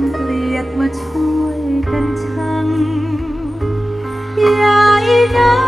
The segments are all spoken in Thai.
กันเกลียดมาช่วยกันชังใหญ่นะ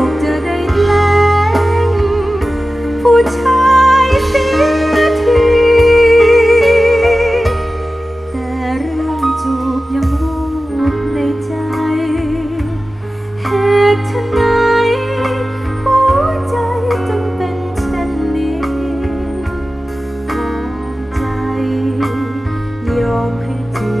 how could you?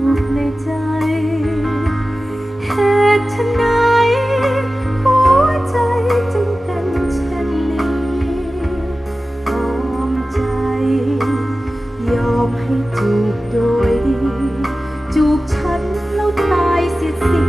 เหตุทนายหัวใจจึงเป็นเช่นนี้ยอมใจ ยอมให้จูบโดยดี จูบฉันแล้วตายเสียสิ